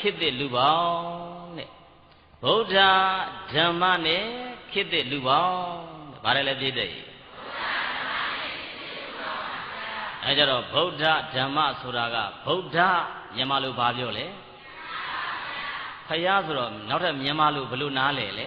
ခေတ်သစ်လူပေါင်းတဲ့ဗုဒ္ဓဓမ္မနဲ့ခေတ်သစ်လူပေါင်းတဲ့ဘာလဲလဲပြည့်တဲ့အဲကြတော့ဗုဒ္ဓဓမ္မဆိုတာကဗုဒ္ဓမြန်မာလိုဘာပြောလဲဖယားဆိုတော့နောက်ထပ်မြန်မာလိုဘယ်လိုနားလဲလဲ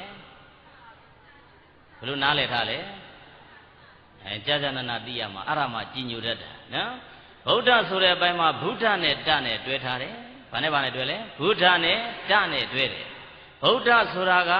ဘယ်လိုနားလဲထားလဲအဲကြာကြာနာနာသိရမှာအဲ့ဒါမှကြည်ညိုတတ်တာနော်ဗုဒ္ဓဆိုတဲ့အပိုင်းမှာဗုဒ္ဓနဲ့တနဲ့တွဲထားတယ် ဘာနဲ့ဘာနဲ့တွဲလဲဗုဒ္ဓနဲ့တနဲ့တွဲတယ်ဗုဒ္ဓဆိုတာက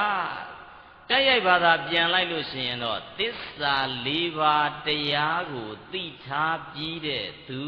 တိုက်ရိုက်ဘာသာပြန်လိုက်လို့ရှိရင်တော့သစ္စာ၄ပါးတရားကိုသိထားပြီးတဲ့သူ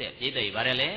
တဲ့ပြိတ္တိဘာတယ်လဲ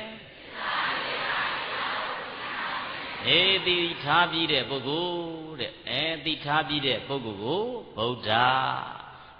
အေးသိထားပြီးတဲ့ပုဂ္ဂိုလ်တဲ့အဲသိထားပြီးတဲ့ပုဂ္ဂိုလ်ကိုဗုဒ္ဓ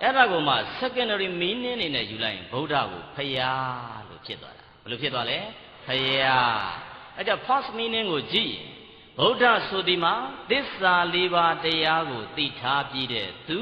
အဲ့ဒါကိုမှ secondary meaning အနေနဲ့ယူလိုက်ရင်ဗုဒ္ဓကိုဖယားလို့ဖြစ်သွားတာဘယ်လိုဖြစ်သွားလဲဖယား အဲ့ကြောင့် first meaning ကိုကြည့်ရင်ဗုဒ္ဓဆိုဒီမှာသစ္စာလေးပါးတရားကိုသိထားပြီးတဲ့သူ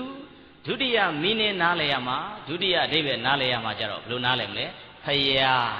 ဒုတိယမီနင်းနားလည်ရမှာဒုတိယအဓိပ္ပာယ်နားလည်ရမှာကြတော့ဘယ်လိုနားလည်မလဲဖယား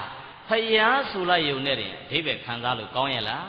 ဖယားဆိုလိုက်ယုံနဲ့တင်အဓိပ္ပာယ်ခံစားလို့ကောင်းရဲ့လား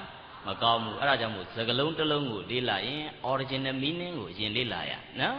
မကောင်းဘူးအဲ့ဒါကြောင့်မို့စကလုံးတစ်လုံးကိုလေ့လာရင် original meaning ကိုအရင်လေ့လာရနော်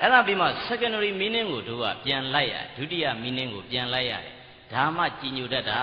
အဲ့ဒါပြီးမှ secondary meaning ကိုတို့ကပြန်လိုက်ရဒုတိယ meaning ကိုပြန်လိုက်ရတယ်ဒါမှကြည်ညိုတတ်တာ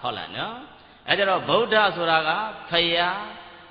ဟုတ်လားနော် အဲ့ကြတော့ဗုဒ္ဓဆိုတာကဖယား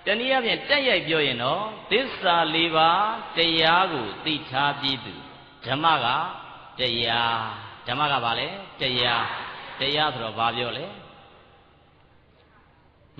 တနည်းအားဖြင့်တက်ရိုက်ပြောရင်တော့သစ္စာ၄ပါးတရားကိုသိထားပြီးသူဓမ္မကတရားဓမ္မကဘာလဲတရားတရားဆိုတော့ဘာပြောလဲ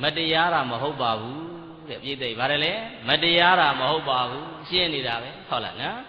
မတရားတာမဟုတ်ပါဘူးတဲ့ပြည့်သိဘာလဲမတရားတာမဟုတ်ပါဘူးရှင်းနေတာပဲဟုတ်လားနော်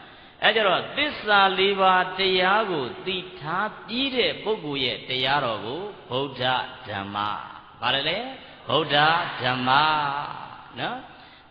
အဲကြတော့သစ္စာ၄ပါးတရားကိုသိထားပြီးတဲ့ပုဂ္ဂိုလ်ရဲ့တရားတော်ကိုဗုဒ္ဓဓမ္မ ဘာလဲလဲဗုဒ္ဓဓမ္မနော်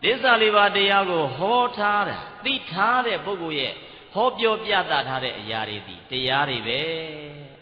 သစ္စာလေးပါးတရားကိုဟောထားတာသိထားတဲ့ပုဂ္ဂိုလ်ရဲ့ဟောပြောပြသထားတဲ့အရာတွေဒီတရားတွေပဲ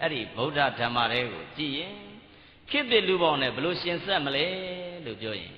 အဲ့ဒီဗုဒ္ဓဓမ္မတွေကိုကြည့်ရင်ခေတ်တလူပေါင်းနဲ့ဘလို့ရှင်ဆက်မလဲလို့ပြောရင်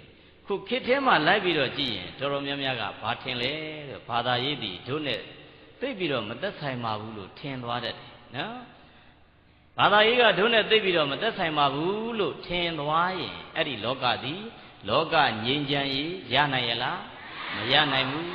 ခုခေတ်ထဲမှာလိုက်ပြီးတော့ကြည့်ရင်တော်တော်များများကဘာထင်လဲတဲ့ဘာသာရေးဒီတို့နဲ့သိပြီးတော့မသက်ဆိုင်ပါဘူးလို့ထင်သွားတတ်တယ်နော် ဘာသာရေးကတို့နဲ့သိပြီးတော့မသက်ဆိုင်ပါဘူးလို့ထင်သွားရင်အဲ့ဒီလောကသည်လောကငြိမ်းချမ်းရေးရနိုင်ရလားမရနိုင်ဘူး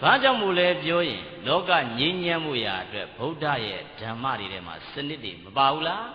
ဘာကြောင့်မို့လဲပြောရင် လောကငြိမ်းချမ်းမှုရာအတွက်ဗုဒ္ဓရဲ့ဓမ္မတွေထဲမှာစနစ်တွေမပါဘူးလား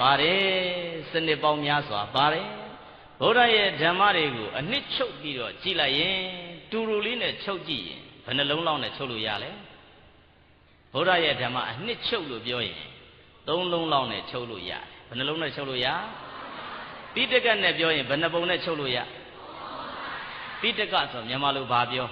ပါတယ်စနစ်ပေါင်းများစွာပါတယ်ဗုဒ္ဓရဲ့ဓမ္မတွေကိုအနှစ်ချုပ်ပြီးတော့ကြည်လိုက်ရင်တူတူလေးနဲ့ချုပ်ကြည့်ရင်ဘယ်နှလုံးလောက်နဲ့ချုပ်လို့ရလဲဗုဒ္ဓရဲ့ဓမ္မအနှစ်ချုပ်လို့ပြောရင် သုံးလုံးလောက်နဲ့ချုပ်လို့ရတယ်ဘယ်နှလုံးနဲ့ချုပ်လို့ရပိဋကတ်နဲ့ပြောရင်ဘယ်နှပုံနဲ့ချုပ်လို့ရပိဋကတ်ဆိုမြန်မာလိုဘာပြော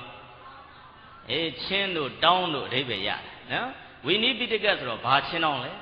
အေးချင်းတို့တောင်းတို့အဓိပ္ပာယ်ရတယ်နော်ဝိနည်းပိဋကတ်ဆိုတော့ဘာချင်းတောင်းလဲ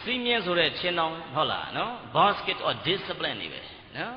စီးမြင့်ဆိုတဲ့ချင်းတောင်းဟုတ်လားနော် basket or discipline နေပဲနော်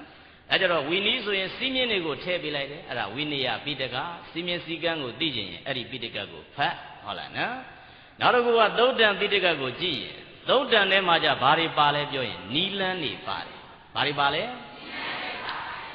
အဲကြတော့ဝီနီးဆိုရင်စီးမြင့်တွေကိုထည့်ပေးလိုက်တယ်အဲ့ဒါဝိနည်းပိဋကစီးမြင့်စည်းကမ်းကိုသိကျင်ရင်အဲ့ဒီပိဋကကိုဖတ်ဟုတ်လားနော် နောက်တစ်ခုကသုတ်တံပိဋကကိုကြည့်ရင်သုတ်တန်ထဲမှာじゃဘာတွေပါလဲပြောရင်နီလန်းနေပါတယ်ဘာတွေပါလဲ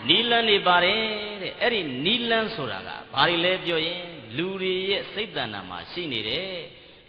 နီလန်းနေပါတယ်တဲ့အဲ့ဒီနီလန်းဆိုတာကဘာတွေလဲပြောရင်လူတွေရဲ့စိတ်တဏ္ဍာမှာရှိနေတဲ့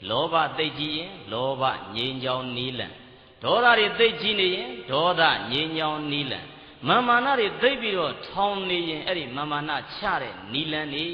လောဘသိကြီးရင်လောဘငြိမ်းချောင်းနီလန်းဒေါသတွေသိကြီးနေရင်ဒေါသငြိမ်းချောင်းနီလန်းမာမာနတွေသိပြီးတော့ထောင်နေရင်အဲ့ဒီမာမာနချတဲ့နီလန်းနေ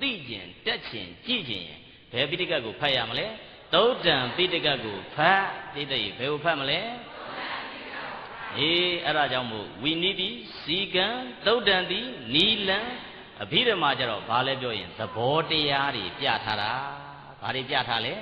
သိကျင်တက်ကျင်ကြည့်ကျင်ရင် ဘယ်ပိဋကတ်ကိုဖတ်ရမလဲသုတ်တံပိဋကတ်ကိုဖတ်တိတိဘယ်ကိုဖတ်မလဲအေးအဲ့ဒါကြောင့်မို့ဝီနိတိစီကံသုတ်တံတိနီလံအဘိဓမ္မာကျတော့ဘာလဲပြောရင်သဘောတရားတွေပြထားတာဘာတွေပြထားလဲ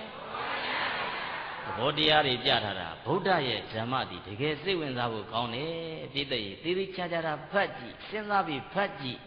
သဘောတရားတွေပြထားတာဗုဒ္ဓရဲ့ဓမ္မဒီတကယ်စိတ်ဝင်စားဖို့ကောင်းတယ်ပြည့်တဲ့သေးသေးချာချာတာဖတ်ကြည့်စဉ်းစားပြီးဖတ်ကြည့်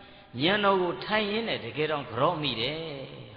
ဉာဏ်တော်ကိုထိုင်ရင်းနဲ့တကယ်တော့ကြော့မိတယ်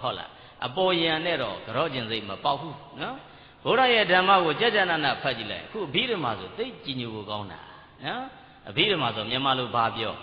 ဟုတ်လား အပေါ်ယံနဲ့တော့ကြောကျင်စိတ်မပေါက်ဘူးနော်ဘုရားရဲ့ဓမ္မကိုကြကြနာနာဖတ်ကြည့်လိုက်အခုအဘိဓမ္မာဆိုသိကြည်ညိုဖို့ကောင်းတာနော်အဘိဓမ္မာဆိုမြန်မာလိုဘာပြော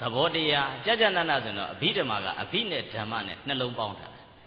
သဘောတရားကြကြနာနာဆိုတော့အဘိဓမ္မာကအဘိနဲ့ဓမ္မနဲ့နှလုံးပေါင်းတာ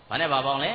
ဘာနဲ့ဘာပေါင်းလဲ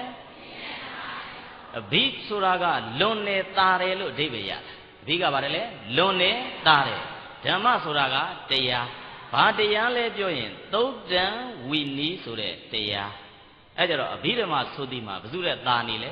အဘိဆိုတာကလွန်နေတာတယ်လို့အဓိပ္ပာယ်ရတယ်အဘိကဘာတယ်လဲလွန်နေတာတယ်ဓမ္မဆိုတာကတရားဘာတရားလဲပြောရင်သုတ်တံဝီနီးဆိုတဲ့တရား အဲကြတော့အဘိဓမ္မာဆိုသည်မှာဘယ်သူတဲ့ตาနေလဲ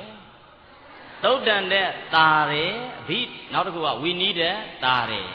သုတ်တံတဲ့ตาတယ်အဘိနောက်တစ်ခုကဝီနီးတဲ့ตาတယ်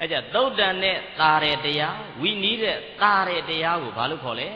အဲ့ကြသုတ်တန်နဲ့သာတဲ့တရားဝီနီးတဲ့သာတဲ့တရားကိုဘာလို့ခေါ်လဲ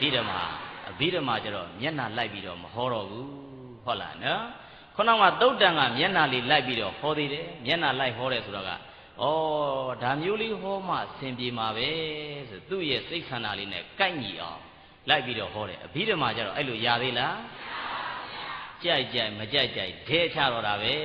ဘိဓမ္မာအဘိဓမ္မာကျတော့မျက်နှာလိုက်ပြီးတော့မဟောတော့ဘူးဟုတ်လားနော်ခုနကသုတ်တန်ကမျက်နှာလေးလိုက်ပြီးတော့ဟောသေးတယ်မျက်နှာလိုက်ဟောတယ်ဆိုတော့ကဩဒါမျိုးလေးဟောမှအဆင်ပြေမှာပဲဆိုသူ့ရဲ့စိတ်ဆန္ဒလေးနဲ့ကိုက်ညီအောင် လိုက်ပြီးတော့ဟောတယ်အဘိဓမ္မာကျတော့အဲ့လိုရသေးလားကြိုက်ကြိုက်မကြိုက်ကြိုက်ဒဲချတော့တာပဲ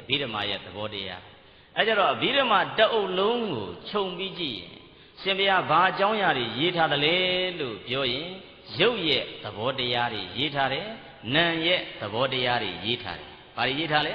အဘိဓမ္မာရဲ့သဘောတရားအဲကြတော့အဘိဓမ္မာတအုပ်လုံးကိုခြုံပြီးကြည့်ရင်ရှင်ဘုရားဘာအကြောင်းအရာတွေရေးထားတယ်လဲလို့ပြောရင်ရုပ်ရဲ့သဘောတရားတွေရေးထားတယ်နာမ်ရဲ့သဘောတရားတွေရေးထားတယ်ဘာတွေရေးထားလဲ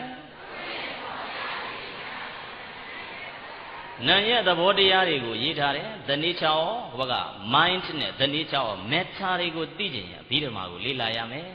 နာမ်ရဲ့သဘောတရားတွေကိုရေးထားတယ် the nature of ဟိုဘက mind နဲ့ the nature of matter တွေကိုသိကျင်ရင်အဘိဓမ္မာကိုလေ့လာရမယ်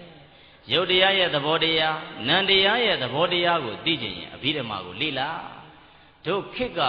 ရုပ်တရားရဲ့သဘောတရားနာမ်တရားရဲ့သဘောတရားကိုသိကျင်ရင်အဘိဓမ္မာကိုလေ့လာတို့ခေတ်က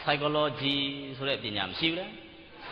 psychology ဆိုတဲ့ပညာမရှိဘူးလား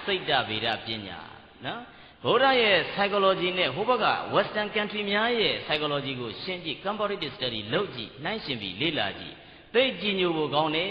စိတ်တဗေဒပညာနော်ဗုဒ္ဓရဲ့ psychology နဲ့ဟိုဘက်က western country များရဲ့ psychology ကိုရှင်းကြည့် comparative study လုပ်ကြည့်နှိုင်းယှဉ်ပြီးလေ့လာကြည့် သိကြည်ညိုဖို့ကောင်းတယ်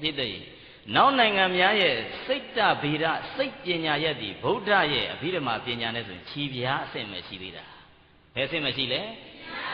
ပြည့်တဲ့နောက်နိုင်ငံများရဲ့စိတ်တဗေဒစိတ်ပညာရဲ့ဒီဗုဒ္ဓရဲ့အဘိဓမ္မာပညာနဲ့ဆိုရင်ခြီးပြားအဆင့်ပဲရှိသေးတာဘယ်အဆင့်မရှိလဲ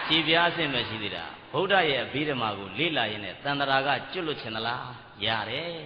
ခြီးပြားအဆင့်ပဲရှိသေးတာဗုဒ္ဓရဲ့အဘိဓမ္မာကိုလေ့လာရင်းနဲ့တန်တရာကကျွတ်လွတ်ချင်သလားရတယ်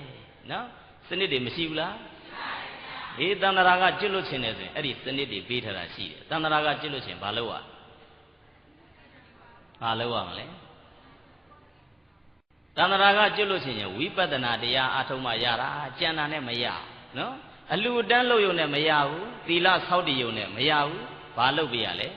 နော်စနစ်တွေမရှိဘူးလားအေးတန်တရာကကျွတ်လွတ်ချင်တယ်ဆိုရင်အဲ့ဒီစနစ်တွေပေးထားတာရှိတယ်တန်တရာကကျွတ်လွတ်ချင်ဘာလုပ်ရဘာလုပ်ရမလဲ တန်တရာကကျွတ်လွတ်ချင်ရင်ဝိပဿနာတရားအထုံးမှရတာကြံတာနဲ့မရနော်အလူတန်းလို့ယုံနဲ့မရဘူးသီလဆောက်တည်ယုံနဲ့မရဘူးဘာလုပ်ပြရလဲ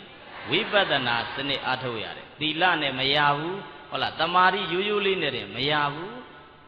ဝိပဿနာစနစ်အထုတ်ရတယ်သီလနဲ့မရဘူးဟုတ်လားတမာရီရိုးရိုးလေးနဲ့တည်းမရဘူး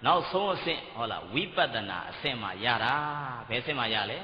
နောက်ဆုံးအဆင့်ဟုတ်လားဝိပဿနာအဆင့်မှရတာဘယ်အဆင့်မှရလဲ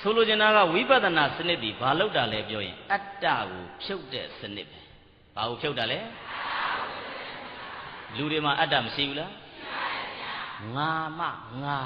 ဆိုလိုချင်တာကဝိပဿနာစနစ်ဒီဘာလို့တာလဲပြောရင်အတ္တကိုဖြုတ်တဲ့စနစ်ပဲဘာကိုဖြုတ်တာလဲ လူတွေမှာအတ္တမရှိဘူးလားငါမငါ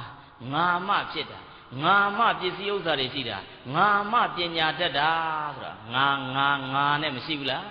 ငါမဖြစ်တာငါမပစ္စည်းဥစ္စာတွေရှိတာငါမပညာတတ်တာဆိုတာငါငါငါနဲ့မရှိဘူးလား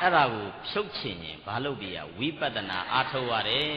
အဲ့ဒါကိုဖြုတ်ချင်ရင်ဘာလုပ်ပြရဝိပဿနာအားထုတ်ရတယ်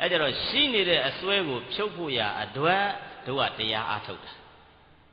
အဲ့ကြတော့ရှိနေတဲ့အစွဲကိုဖြုတ်ဖို့ရအတွက်တို့ကတရားအားထုတ်တာ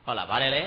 ဟုတ်လားဗါတယ်လေ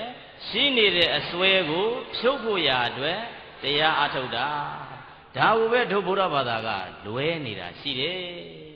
ရှိနေတဲ့အစွဲကိုဖြုတ်ဖို့ရအတွက်တရားအားထုတ်တာ ဒါကိုပဲတို့ဘုရားဘာသာကလွဲနေတာရှိတယ်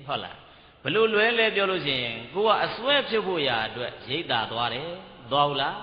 ဟုတ်လားဘလို့လွဲလဲပြောလို့ရှိရင်ကိုကအစွဲဖြုတ်ဖို့ရာအတွက်ရိတ်တာသွားတယ်သွားဘူးလား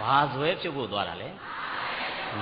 ဘာစွဲဖြုတ်ဖို့သွားတာလဲ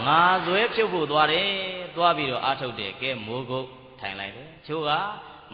ငါစွဲဖြုတ်ဖို့သွားတယ်သွားပြီးတော့အာထုတ်တယ်ကဲမိုးကုတ်ထိုင်လိုက်တယ်ချို့က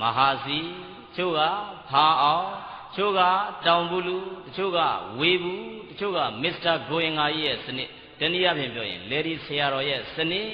မဟာစီချို့ကဖာအောင်ချို့ကတောင်ဘူးလူတချို့ကဝေဘူးတချို့ကမစ္စတာဂိုရင်ငါကြီးရဲ့စနစ်တနည်းအားဖြင့်ပြောရင်လေဒီဆရာတော်ရဲ့စနစ်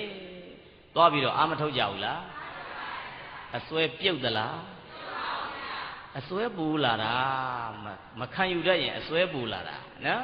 သွားပြီးတော့အာမထုတ်ကြဘူးလားအစွဲပြုတ်သလားအစွဲပူလာတာမခံယူတတ်ရင်အစွဲပူလာတာနော်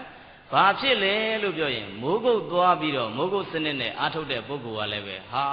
ဘာဖြစ်လဲလို့ပြောရင်မိုးကုတ်သွားပြီးတော့မိုးကုတ်စနစ်နဲ့အားထုတ်တဲ့ပုဂ္ဂိုလ်ကလည်းပဲဟာ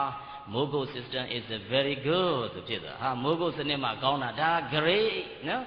မိုးကုတ် system is a very good ဆိုဖြစ်သွားဟာမိုးကုတ်စနစ်မှာကောင်းတာဒါ great နော်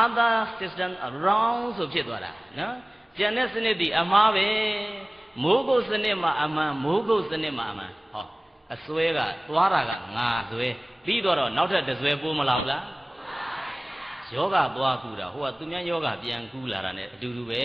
other system wrong ဆိုဖြစ်သွားတာနော်ကျန်တဲ့စနစ်ဒီအမှားပဲမိုးကုတ်စနစ်မှာအမှန်မိုးကုတ်စနစ်မှာအမှန်ဟော အစွဲကသွားတာကငါစွဲပြီးတော့နောက်ထပ်တစ်စွဲပိုးမလောက်လားယောဂသွားကူတာဟိုကသူများယောဂပြန်ကူလာတာ ਨੇ အတူတူပဲ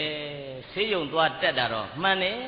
ဆေးရုံသွားတက်တာတော့မှန်တယ်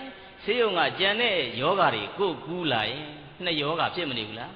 ဆေးရုံကကြံတဲ့ယောဂတွေကိုကူလာရင်နှစ်ယောဂဖြစ်မနေဘူးလား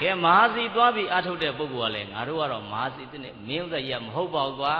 ကဲမဟာစီသွားပြီးအထုတ်တဲ့ပုဂ္ဂိုလ်ကလည်းငါတို့ကတော့မဟာစီတဲ့မင်းဥစ္စာကြီးကမဟုတ်ပါဘူးကွာ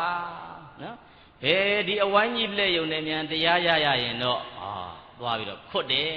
နော်ဘယ်ဒီအဝိုင်းကြီးလက်ယုံနဲ့မြန်တရားရရရင်တော့အာသွားပြီးတော့ခွတ်တယ်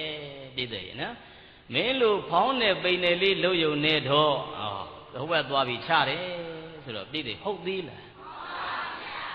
ပြည့်တယ်ရနော် မင်းလိုဖောင်းတဲ့ပိန်တယ်လေးလှုပ်ယုံနေတော့အာဟိုဘက်သွားပြီးချတယ်ဆိုတော့ပြည့်တယ်ဟုတ်သေးလား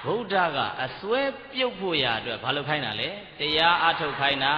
ဗုဒ္ဓကအစွဲပြုတ်ဖို့ရာအတွက်ဘာလို့ခိုင်းတာလဲတရားအထုတ်ခိုင်းတာ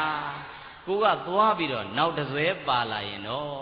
ကိုကသွားပြီးတော့နောက်တစ်စွဲပါလာရင်တော့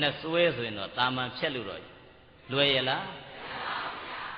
နှစ်စွဲဆိုရင်တော့တာမန်ဖြက်လို့တော့လွယ်ရလား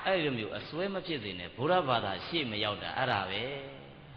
အဲ့ဒီမျိုးအစွဲမဖြစ်စေနဲ့ဘုရားဘာသာရှေ့မရောက်တာအဲ့ဒါပဲ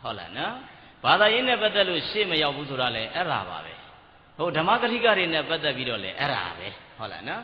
ဟုတ်လားနော်ဘာသာရေးနဲ့ပတ်သက်လို့ရှေ့မရောက်ဘူးဆိုတာလေအဲ့ဒါပါပဲ ဟိုဓမ္မကတိကတွေနဲ့ပတ်သက်ပြီးတော့လေအဲ့ဒါပဲဟုတ်လားနော်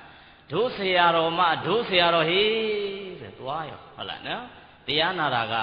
ဒုဆရာတော်မဒုဆရာတော်ဟေးဆိုသွားရောဟုတ်လားနော်တရားနာတာက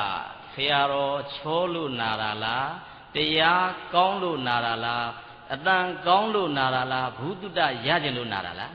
ဆရာတော်ချောလို့နာတာလားတရားကောင်းလို့နာတာလားအတန်ကောင်းလို့နာတာလားဘုဒ္ဓရကြင်လို့နာတာလား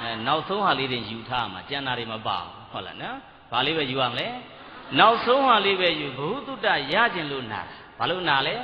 ဟအဲနောက်ဆုံးဟာလေးတွေယူထားမှာကျန်တာတွေမပါဘူးဟုတ်လားနော်ဘာလေးပဲယူရမလဲနောက်ဆုံးဟာလေးပဲယူဘ ഹു တုတ္တရခြင်းလို့နာဘာလို့နာလဲ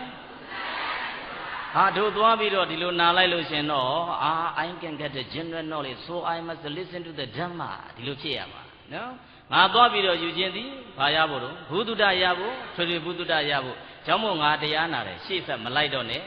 ဟာတို့သွားပြီးတော့ဒီလိုနာလိုက်လို့ရှင်တော့အာ I can get the general knowledge so I must listen to the dhamma ဒီလိုဖြစ်ရမှာနော်ငါသွားပြီးတော့ယူခြင်းသည်ဘာရဖို့တော့ဘုဒ္ဓရဖို့ထွေထွေဘုဒ္ဓရဖို့ကျောင်းမို့ငါတရားနာတယ်ရှေ့ဆက်မလိုက်တော့နဲ့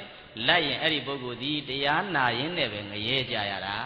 လိုက်ရင်အဲ့ဒီပုဂ္ဂိုလ်ဒီတရားနာရင်းနဲ့ပဲငရဲကြရတာ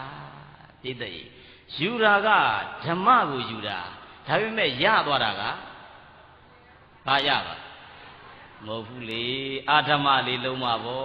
ပြည့်တဲ့ယူတာကဓမ္မကိုယူတာဒါပေမဲ့ရသွားတာကဘာရပါမဟုတ်ဘူးလေအာဓမ္မလေးလုံးမပေါ့